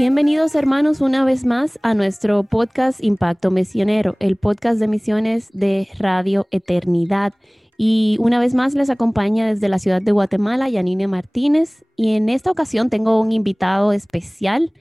Bienvenidos hermanos una vez más a nuestro podcast Impacto Misionero, el podcast de misiones de Radio Eternidad. Y una vez más les acompaña desde la ciudad de Guatemala Yanine Martínez. Y en esta ocasión tengo un invitado especial.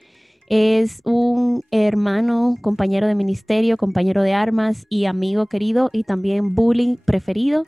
Es un hermano, compañero de ministerio, compañero de armas y amigo querido y también bullying preferido.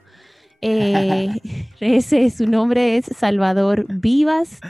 Eh, ese, su nombre es Salvador Vivas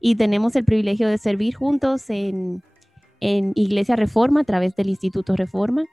y tenemos el privilegio de servir juntos en, Iglesia Reforma a través del Instituto Reforma.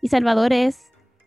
Y Salvador es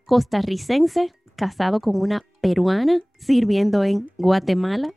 costarricense, casado con una peruana, sirviendo en Guatemala.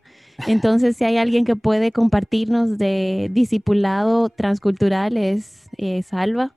Entonces, si hay alguien que puede compartirnos de discipulado transcultural, es Salva.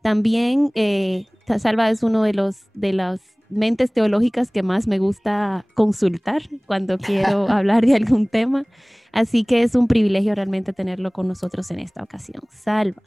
También eh, Salva es uno de los de las mentes teológicas que más me gusta consultar cuando quiero hablar de algún tema. Así que es un privilegio realmente tenerlo con nosotros en esta ocasión. Salva,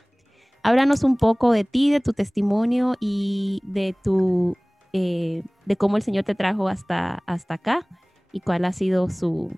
háblanos un poco de ti, de tu testimonio y de tu eh, de cómo el Señor te trajo hasta, hasta acá y cuál ha sido su,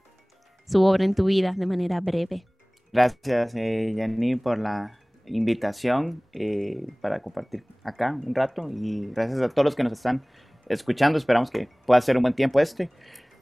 su obra en tu vida de manera breve. Gracias, eh, Yanni, por la invitación eh, para compartir acá un rato y gracias a todos los que nos están escuchando. Esperamos que pueda ser un buen tiempo este.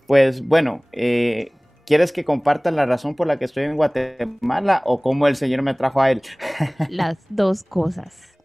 Pues bueno, eh, ¿Quieres que comparta la razón por la que estoy en Guatemala o cómo el Señor me trajo a él? Las dos cosas.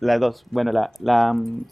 Las dos. Bueno, la, la mm,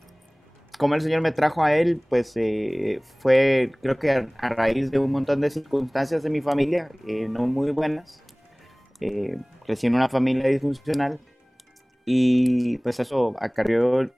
cómo el Señor me trajo a él, pues eh, fue, creo que a, raíz de un montón de circunstancias de mi familia, eh, no muy buenas. Eh, crecí en una familia disfuncional y pues eso acarrió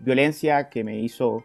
violencia que me hizo,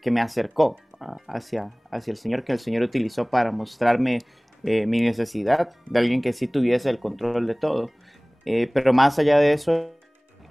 que me acercó hacia, hacia el Señor que el Señor utilizó para mostrarme eh, mi necesidad de alguien que sí tuviese el control de todo. Eh, pero más allá de eso,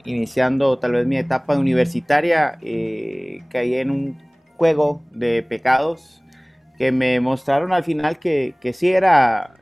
iniciando tal vez mi etapa universitaria, eh, caí en un juego de pecados que me mostraron al final que, que sí era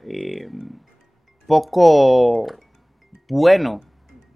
poco bueno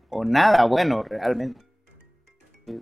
o nada bueno realmente.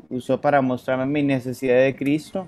Usó para mostrarme mi necesidad de Cristo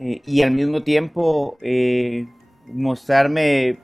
eh, y al mismo tiempo eh, mostrarme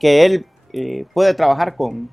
que Él eh, puede trabajar con,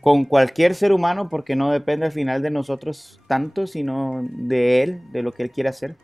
con cualquier ser humano porque no depende al final de nosotros tanto, sino de Él, de lo que Él quiere hacer.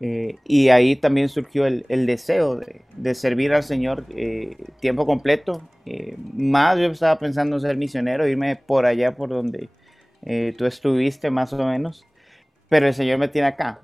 y ahí también surgió el, el deseo de, de, servir al Señor tiempo completo. más yo estaba pensando en ser misionero, irme por allá por donde tú estuviste más o menos. Pero el Señor me tiene acá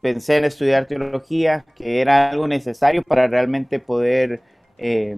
pensé en estudiar teología, que era algo necesario para realmente poder eh,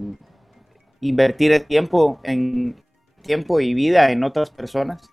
invertir el tiempo en tiempo y vida en otras personas.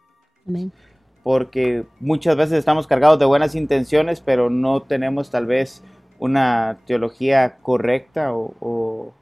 Porque muchas veces estamos cargados de buenas intenciones, pero no tenemos tal vez una teología correcta o,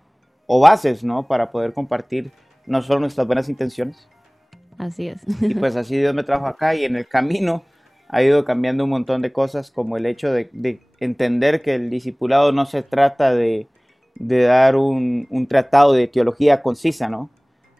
o bases, ¿no? Para poder compartir no solo nuestras buenas intenciones. Así es. Y pues así Dios me trajo acá y en el camino ha ido cambiando un montón de cosas, como el hecho de, entender que el discipulado no se trata de, dar un, tratado de teología concisa, ¿no?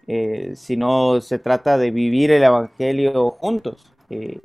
Eh, sino se trata de vivir el Evangelio juntos. Eh,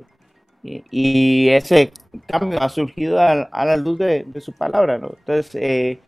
y ese cambio ha surgido a, la luz de, su palabra, ¿no? Entonces, eh,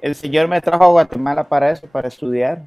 el Señor me trajo a Guatemala para eso, para estudiar,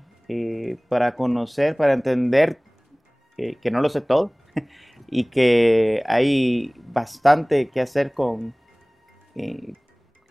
para conocer, para entender que no lo sé todo, y que hay bastante que hacer con eh,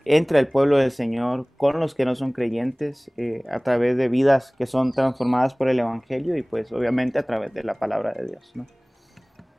entre el pueblo del Señor, con los que no son creyentes, eh, a través de vidas que son transformadas por el Evangelio y pues obviamente a través de la palabra de Dios. ¿no?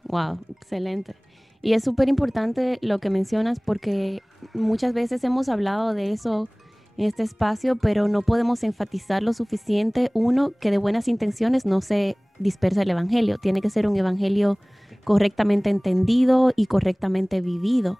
Wow, excelente. Y es súper importante lo que mencionas porque muchas veces hemos hablado de eso en este espacio, pero no podemos enfatizar lo suficiente, uno, que de buenas intenciones no se dispersa el Evangelio, tiene que ser un Evangelio correctamente entendido y correctamente vivido.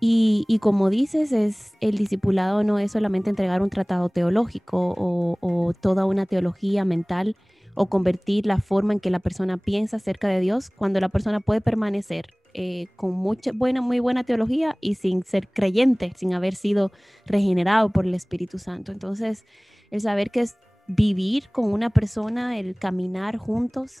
Y, como dices, es el discipulado no es solamente entregar un tratado teológico o, toda una teología mental o convertir la forma en que la persona piensa acerca de Dios cuando la persona puede permanecer eh, con mucha buena, muy buena teología y sin ser creyente, sin haber sido regenerado por el Espíritu Santo. Entonces, el saber que es vivir con una persona, el caminar juntos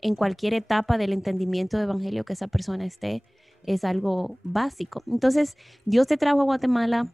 en cualquier etapa del entendimiento de evangelio que esa persona esté, es algo básico. Entonces, Dios te trajo a Guatemala.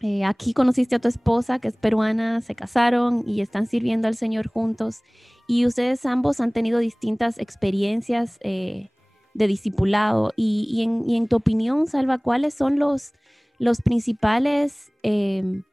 Eh, aquí conociste a tu esposa, que es peruana, se casaron y están sirviendo al Señor juntos. Y ustedes ambos han tenido distintas experiencias eh, de discipulado. Y, en, tu opinión, Salva, ¿cuáles son los, los principales em,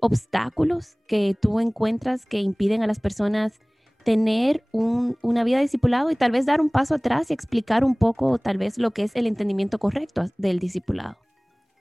obstáculos que tú encuentras que impiden a las personas tener una vida de discipulado y tal vez dar un paso atrás y explicar un poco tal vez lo que es el entendimiento correcto del discipulado.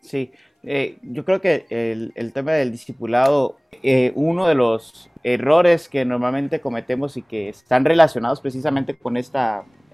Sí, eh, yo creo que el, tema del discipulado, eh, uno de los errores que normalmente cometemos y que están relacionados precisamente con este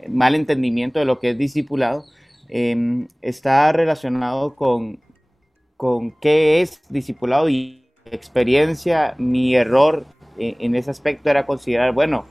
mal entendimiento de lo que es discipulado, em, está relacionado con, con qué es discipulado y experiencia, mi error en ese aspecto era considerar, bueno,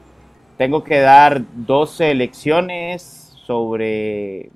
tengo que dar 12 lecciones sobre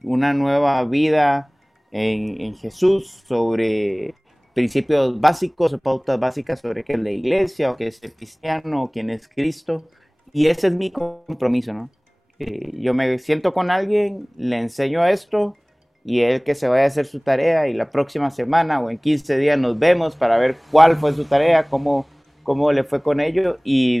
una nueva vida en, Jesús, sobre principios básicos o pautas básicas sobre qué es la iglesia o qué es el cristiano o quién es Cristo. Y ese es mi compromiso, ¿no? Eh, yo me siento con alguien, le enseño esto y él que se vaya a hacer su tarea y la próxima semana o en 15 días nos vemos para ver cuál fue su tarea, cómo cómo le fue con ello y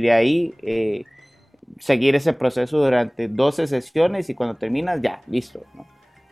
de ahí eh, seguir ese proceso durante 12 sesiones y cuando terminas ya, listo.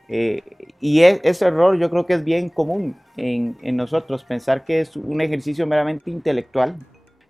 Eh, y e, ese error yo creo que es bien común en, nosotros, pensar que es un ejercicio meramente intelectual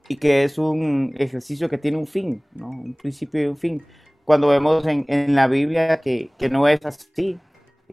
y que es un ejercicio que tiene un fin, un principio y un fin. Cuando vemos en, la Biblia que, no es así,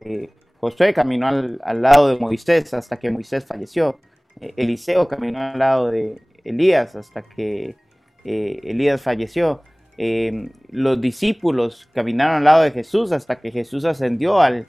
eh, Josué caminó al, al, lado de Moisés hasta que Moisés falleció, Eliseo caminó al lado de, Elías hasta que eh, Elías falleció. Eh, los discípulos caminaron al lado de Jesús hasta que Jesús ascendió al,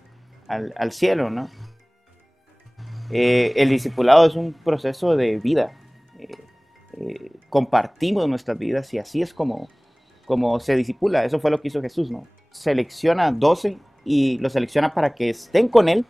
cielo, ¿no? Eh, el discipulado es un proceso de vida. compartimos nuestras vidas y así es como, como se disipula. Eso fue lo que hizo Jesús, ¿no? Selecciona 12 y los selecciona para que estén con Él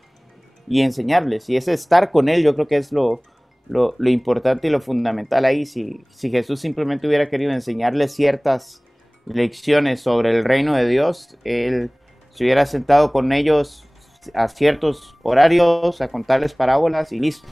y enseñarles. Y ese estar con Él yo creo que es lo, lo, importante y lo fundamental ahí. Si, si Jesús simplemente hubiera querido enseñarles ciertas lecciones sobre el reino de Dios, Él se hubiera sentado con ellos a ciertos horarios, a contarles parábolas y listo.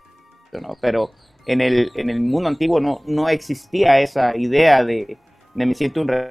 Pero en el, en el mundo antiguo no, no existía esa idea de, me siento un rey.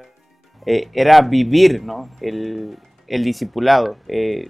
Eh, era vivir ¿no? el, el discipulado. Eh,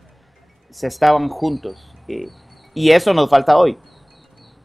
se estaban juntos. Eh, y eso nos falta hoy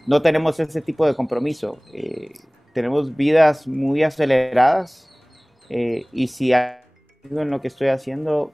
no tenemos ese tipo de compromiso. Tenemos vidas muy aceleradas y si algo en lo que estoy haciendo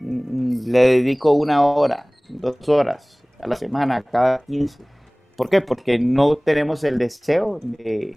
le dedico una hora, dos horas a la semana, cada 15. ¿Por qué? Porque no tenemos el deseo de,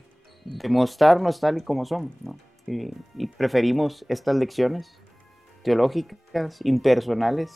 mostrarnos tal y como somos, y, preferimos estas lecciones teológicas, impersonales,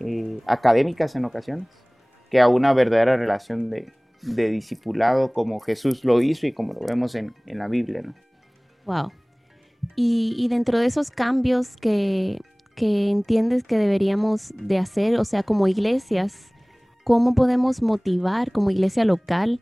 eh, académicas en ocasiones, que a una verdadera relación de, de discipulado como Jesús lo hizo y como lo vemos en, la Biblia. ¿no? Wow. Y, dentro de esos cambios que, entiendes que deberíamos de hacer, o sea, como iglesias, ¿cómo podemos motivar como iglesia local?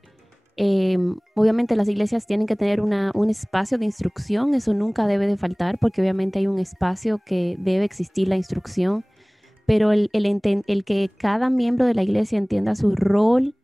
Em, obviamente las iglesias tienen que tener un espacio de instrucción, eso nunca debe de faltar porque obviamente hay un espacio que debe existir la instrucción, pero el, el que cada miembro de la iglesia entienda su rol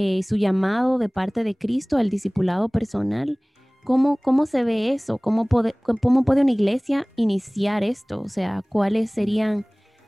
eh, su llamado de parte de Cristo al discipulado personal. ¿Cómo, cómo se ve eso? ¿Cómo puede, ¿Cómo puede una iglesia iniciar esto? O sea, ¿cuáles serían,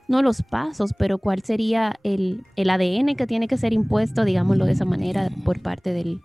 no los pasos, pero cuál sería el, el ADN que tiene que ser impuesto, digámoslo de esa manera, por parte del,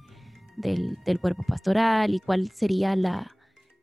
del, del cuerpo pastoral y cuál sería la,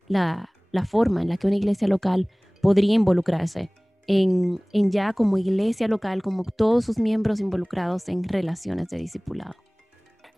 la, la, forma en la que una iglesia local podría involucrarse en, en ya como iglesia local, como todos sus miembros involucrados en relaciones de discipulado?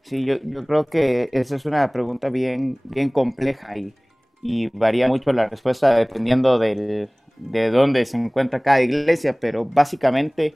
Sí, yo, yo, creo que esa es una pregunta bien, bien compleja y, y varía mucho la respuesta dependiendo del, de dónde se encuentra cada iglesia, pero básicamente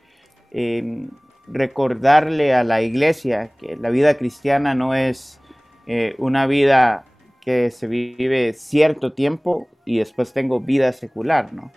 em, recordarle a la iglesia que la vida cristiana no es eh, una vida que se vive cierto tiempo y después tengo vida secular, ¿no?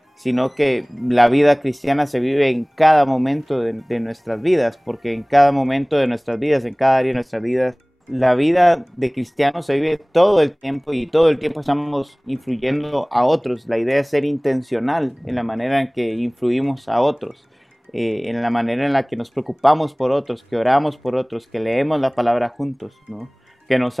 Sino que la vida cristiana se vive en cada momento de, nuestras vidas, porque en cada momento de nuestras vidas, en cada área de nuestras vidas, la vida de cristiano se vive todo el tiempo y todo el tiempo estamos influyendo a otros. La idea es ser intencional en la manera en que influimos a otros, eh, en la manera en la que nos preocupamos por otros, que oramos por otros, que leemos la palabra juntos, ¿no? que nos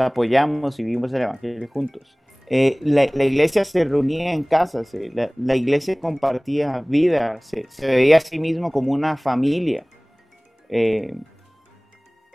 apoyamos y vivimos el Evangelio juntos. Eh, la, iglesia se reunía en casas, eh, la, iglesia compartía vida, se, veía a sí mismo como una familia.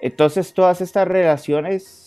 Entonces todas estas relaciones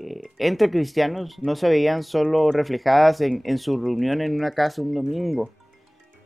eh, entre cristianos no se veían solo reflejadas en, su reunión en una casa un domingo,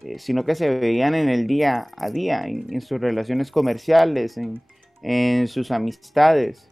eh, sino que se veían en el día a día, en, sus relaciones comerciales, en, sus amistades.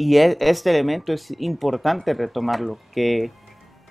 Y e, este elemento es importante retomarlo, que,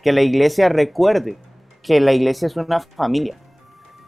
que la iglesia recuerde que la iglesia es una familia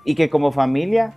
y que como familia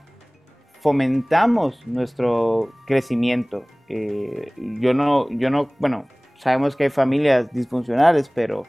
fomentamos nuestro crecimiento. Eh, yo no, yo no, bueno, sabemos que hay familias disfuncionales, pero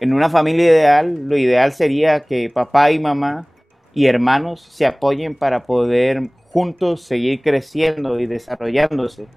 en una familia ideal, lo ideal sería que papá y mamá y hermanos se apoyen para poder juntos seguir creciendo y desarrollándose.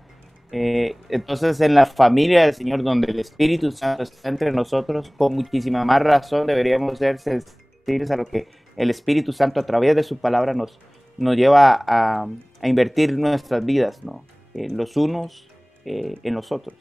Eh, entonces, en la familia del Señor, donde el Espíritu Santo está entre nosotros, con muchísima más razón deberíamos ser sensibles a lo que el Espíritu Santo a través de su palabra nos, nos lleva a, invertir nuestras vidas, ¿no? los unos eh, en los otros.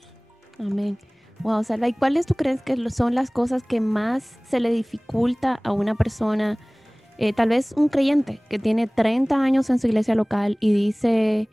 Amén. Wow, Salva, ¿y cuáles tú crees que son las cosas que más se le dificulta a una persona, eh, tal vez un creyente que tiene 30 años en su iglesia local y dice,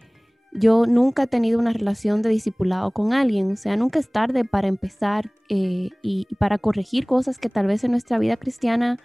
yo nunca he tenido una relación de discipulado con alguien, o sea, nunca es tarde para empezar eh, y, para corregir cosas que tal vez en nuestra vida cristiana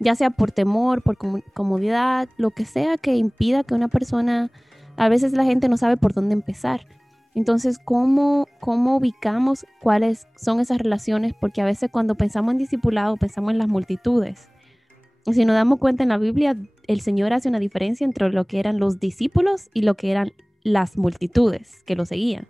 ya sea por temor, por comodidad, lo que sea que impida que una persona, a veces la gente no sabe por dónde empezar. Entonces, ¿cómo, cómo ubicamos cuáles son esas relaciones? Porque a veces cuando pensamos en discipulado, pensamos en las multitudes. Y si nos damos cuenta en la Biblia, el Señor hace una diferencia entre lo que eran los discípulos y lo que eran las multitudes que lo seguían.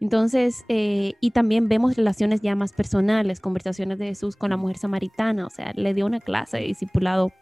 Entonces, eh, y también vemos relaciones ya más personales, conversaciones de Jesús con la mujer samaritana, o sea, le dio una clase de discipulado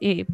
eh,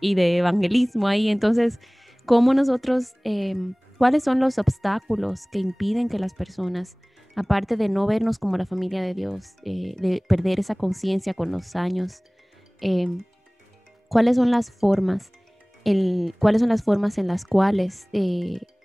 y de evangelismo ahí. Entonces, ¿cómo nosotros, em, cuáles son los obstáculos que impiden que las personas, aparte de no vernos como la familia de Dios, eh, de perder esa conciencia con los años, em, cuáles son las formas, cuáles son las formas en las cuales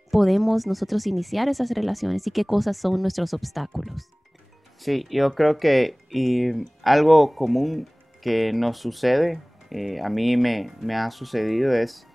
podemos nosotros iniciar esas relaciones y qué cosas son nuestros obstáculos. Sí, yo creo que y algo común que nos sucede, eh, a mí me, me, ha sucedido, es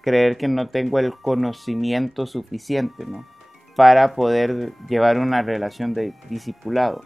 creer que no tengo el conocimiento suficiente ¿no? para poder llevar una relación de discipulado.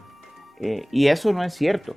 Eh, y eso no es cierto,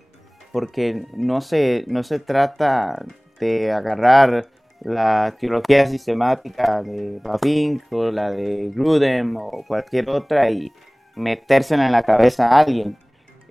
porque no se, no se trata de agarrar la teología sistemática de Bavinck o la de Grudem o cualquier otra y metérsela en la cabeza a alguien.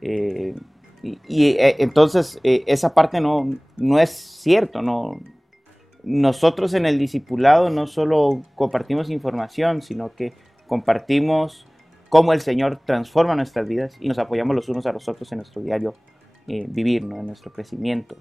Eh, y, eh, entonces eh, esa parte no, no es cierto, no. Nosotros en el discipulado no solo compartimos información, sino que compartimos cómo el Señor transforma nuestras vidas y nos apoyamos los unos a los otros en nuestro diario vivir, ¿no? en nuestro crecimiento.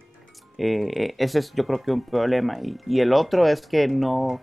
Eh, ese es yo creo que un problema. Y, el otro es que no,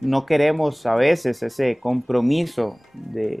no queremos a veces ese compromiso de,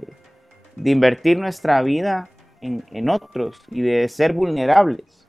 invertir nuestra vida en, otros y de ser vulnerables.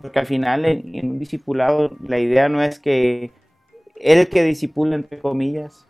Porque al final en, un discipulado la idea no es que el que disipula, entre comillas,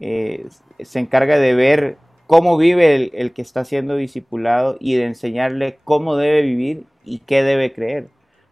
eh, se encarga de ver cómo vive el, el, que está siendo discipulado y de enseñarle cómo debe vivir y qué debe creer.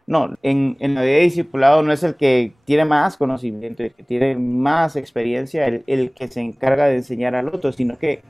No, en, la vida de discipulado no es el que tiene más conocimiento, el que tiene más experiencia, el, que se encarga de enseñar al otro, sino que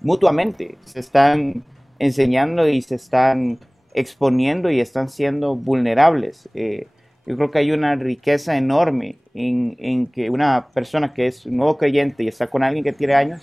mutuamente se están enseñando y se están exponiendo y están siendo vulnerables. Eh, yo creo que hay una riqueza enorme en, que una persona que es un nuevo creyente y está con alguien que tiene años,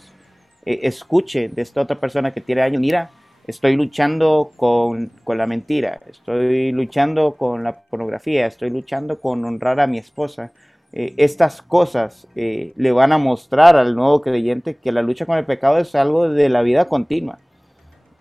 eh, escuche de esta otra persona que tiene años, mira, estoy luchando con, la mentira, estoy luchando con la pornografía, estoy luchando con honrar a mi esposa. Eh, estas cosas eh, le van a mostrar al nuevo creyente que la lucha con el pecado es algo de la vida continua.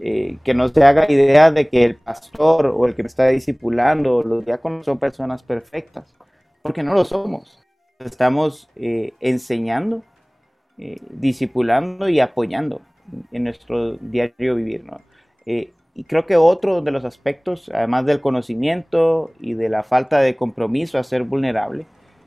eh, que no se haga idea de que el pastor o el que me está discipulando, los diáconos son personas perfectas, porque no lo somos. Estamos eh, enseñando, eh, discipulando y apoyando en nuestro diario vivir. ¿no? Y creo que otro de los aspectos, además del conocimiento y de la falta de compromiso a ser vulnerable,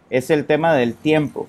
es el tema del tiempo.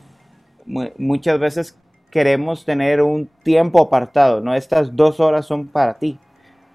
muchas veces queremos tener un tiempo apartado, ¿no? Estas dos horas son para ti.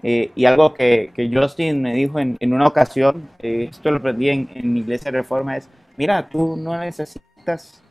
Eh, y algo que, que, Justin me dijo en, en una ocasión, eh, esto lo aprendí en, en, iglesia reforma, es, mira, tú no necesitas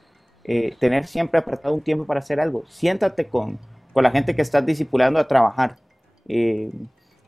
eh, tener siempre apartado un tiempo para hacer algo. Siéntate con, con la gente que estás discipulando a trabajar.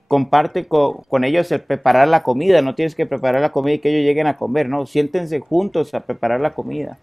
Comparte con, ellos el preparar la comida. No tienes que preparar la comida y que ellos lleguen a comer, ¿no? Siéntense juntos a preparar la comida.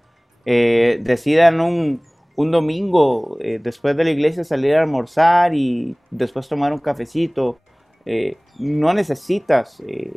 decidan un, un domingo eh, después de la iglesia salir a almorzar y después tomar un cafecito. Eh, no necesitas eh,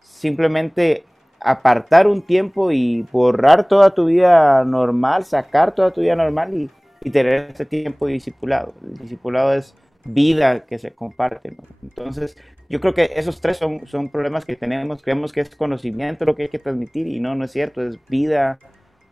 simplemente apartar un tiempo y borrar toda tu vida normal, sacar toda tu vida normal y, tener ese tiempo discipulado. El es vida que se comparte. Entonces, yo creo que esos tres son, son problemas que tenemos. Creemos que es conocimiento lo que hay que transmitir y no, no es cierto, es vida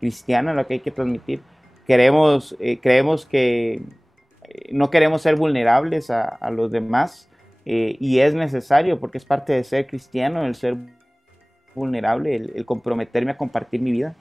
cristiana lo que hay que transmitir queremos, eh, creemos que eh, no queremos ser vulnerables a, los demás eh, y es necesario porque es parte de ser cristiano el ser vulnerable, el, comprometerme a compartir mi vida.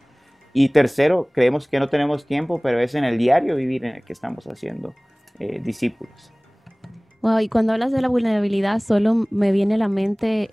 Y tercero, creemos que no tenemos tiempo, pero es en el diario vivir en el que estamos haciendo discípulos. Wow, y cuando hablas de la vulnerabilidad, solo me viene a la mente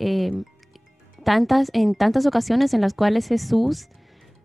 tantas, en tantas ocasiones en las cuales Jesús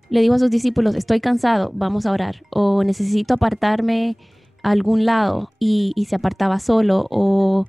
le dijo a sus discípulos, estoy cansado, vamos a orar, o necesito apartarme a algún lado y, se apartaba solo, o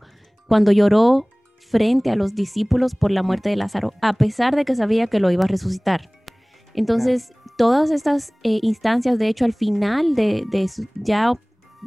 cuando lloró frente a los discípulos por la muerte de Lázaro, a pesar de que sabía que lo iba a resucitar. Entonces, todas estas eh, instancias, de hecho, al final de, de ya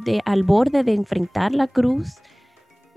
de, al borde de enfrentar la cruz,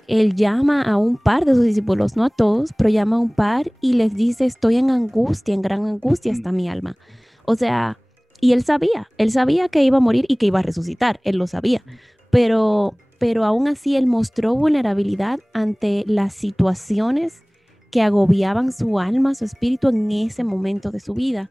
él llama a un par de sus discípulos, no a todos, pero llama a un par y les dice, estoy en angustia, en gran angustia está mi alma. O sea, y él sabía, él sabía que iba a morir y que iba a resucitar, él lo sabía, pero, pero aún así él mostró vulnerabilidad ante las situaciones que agobiaban su alma, su espíritu en ese momento de su vida.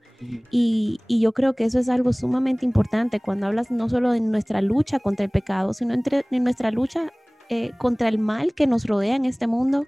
Y, yo creo que eso es algo sumamente importante cuando hablas no solo de nuestra lucha contra el pecado, sino entre, en nuestra lucha eh, contra el mal que nos rodea en este mundo,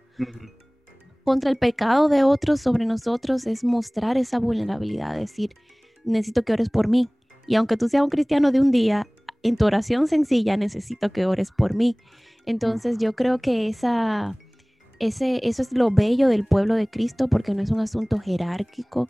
contra el pecado de otros sobre nosotros, es mostrar esa vulnerabilidad, decir, necesito que ores por mí. Y aunque tú seas un cristiano de un día, en tu oración sencilla necesito que ores por mí. Entonces yo creo que esa, ese, eso es lo bello del pueblo de Cristo porque no es un asunto jerárquico.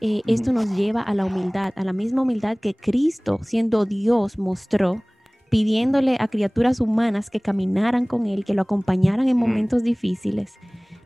Eh, esto nos lleva a la humildad, a la misma humildad que Cristo, siendo Dios, mostró, pidiéndole a criaturas humanas que caminaran con Él, que lo acompañaran en momentos difíciles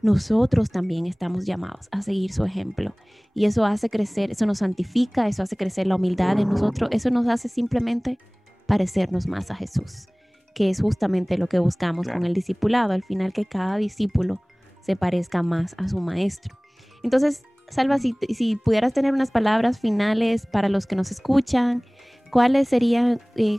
nosotros también estamos llamados a seguir su ejemplo. Y eso hace crecer, eso nos santifica, eso hace crecer la humildad en nosotros, eso nos hace simplemente parecernos más a Jesús, que es justamente lo que buscamos con el discipulado, al final que cada discípulo se parezca más a su maestro. Entonces, Salva, si, si pudieras tener unas palabras finales para los que nos escuchan, ¿cuáles serían, eh,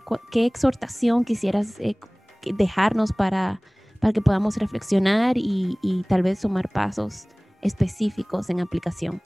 qué exhortación quisieras eh, dejarnos para para que podamos reflexionar y, tal vez sumar pasos específicos en aplicación.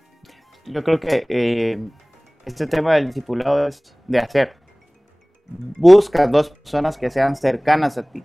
Yo creo que eh, este tema del discipulado es de hacer. Busca dos personas que sean cercanas a ti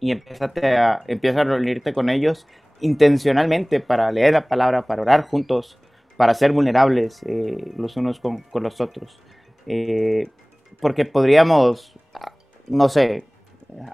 y a, empieza a reunirte con ellos intencionalmente para leer la palabra, para orar juntos, para ser vulnerables eh, los unos con, los otros. Eh, porque podríamos, no sé,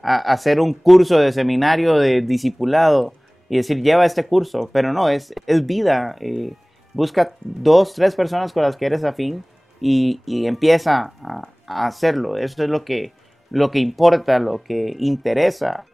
hacer un curso de seminario de discipulado y decir, lleva este curso, pero no, es, es vida. Eh, busca dos, tres personas con las que eres afín y, y empieza a, hacerlo. Eso es lo que, lo que importa, lo que interesa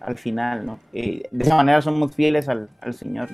al, final. ¿no? Eh, de esa manera somos fieles al, al Señor.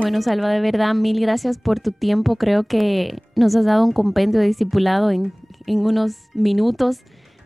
Bueno, Salva, de verdad, mil gracias por tu tiempo. Creo que nos has dado un compendio de discipulado en, en unos minutos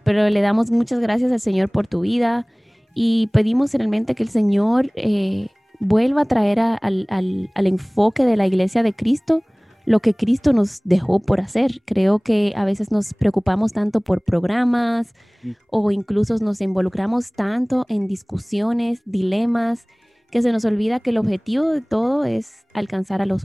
pero le damos muchas gracias al Señor por tu vida y pedimos realmente que el Señor eh, vuelva a traer al, enfoque de la iglesia de Cristo lo que Cristo nos dejó por hacer. Creo que a veces nos preocupamos tanto por programas Mm. o incluso nos involucramos tanto en discusiones, dilemas, que se nos olvida que el objetivo de todo es alcanzar a los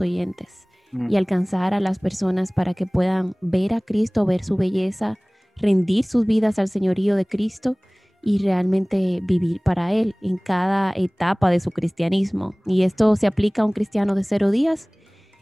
oyentes Mm. y alcanzar a las personas para que puedan ver a Cristo, ver su belleza, rendir sus vidas al señorío de Cristo y realmente vivir para Él en cada etapa de su cristianismo. Y esto se aplica a un cristiano de cero días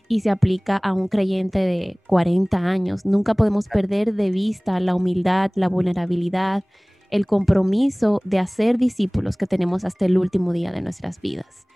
y se aplica a un creyente de 40 años. Nunca podemos perder de vista la humildad, la vulnerabilidad, el compromiso de hacer discípulos que tenemos hasta el último día de nuestras vidas.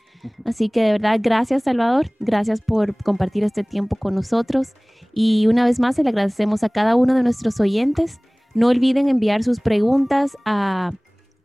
Así que de verdad, gracias Salvador, gracias por compartir este tiempo con nosotros y una vez más le agradecemos a cada uno de nuestros oyentes. No olviden enviar sus preguntas a,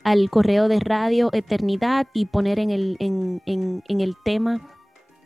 al correo de Radio Eternidad y poner en el, en, en- en el tema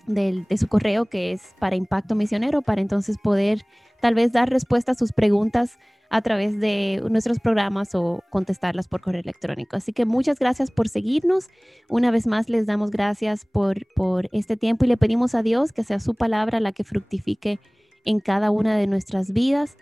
del- de su correo que es para Impacto Misionero, para entonces poder tal vez dar respuesta a sus preguntas a través de nuestros programas o contestarlas por correo electrónico. Así que muchas gracias por seguirnos. Una vez más les damos gracias por, por este tiempo y le pedimos a Dios que sea su palabra la que fructifique en cada una de nuestras vidas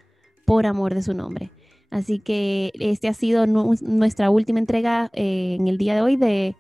por amor de su nombre. Así que este ha sido nu- nuestra última entrega eh, en el día de hoy de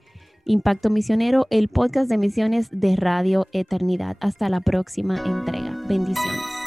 Impacto Misionero, el podcast de misiones de Radio Eternidad. Hasta la próxima entrega. Bendiciones.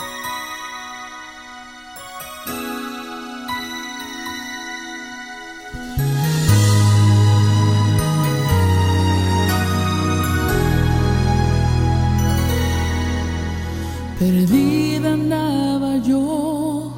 Perdida andaba yo,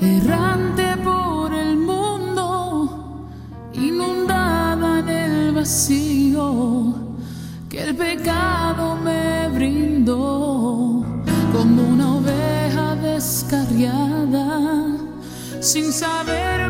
errante por el mundo, inundada en el vacío que el pecado me brindó, como una oveja descarriada, sin saber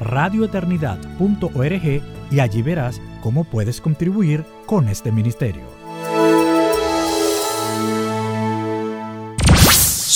radioeternidad.org y allí verás cómo puedes contribuir con este ministerio.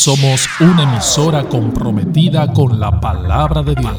Somos una emisora comprometida con la palabra de Dios,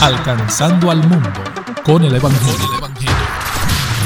alcanzando al mundo con el Evangelio.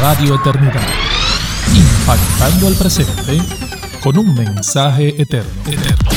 Radio Eternidad, impactando al presente con un mensaje eterno.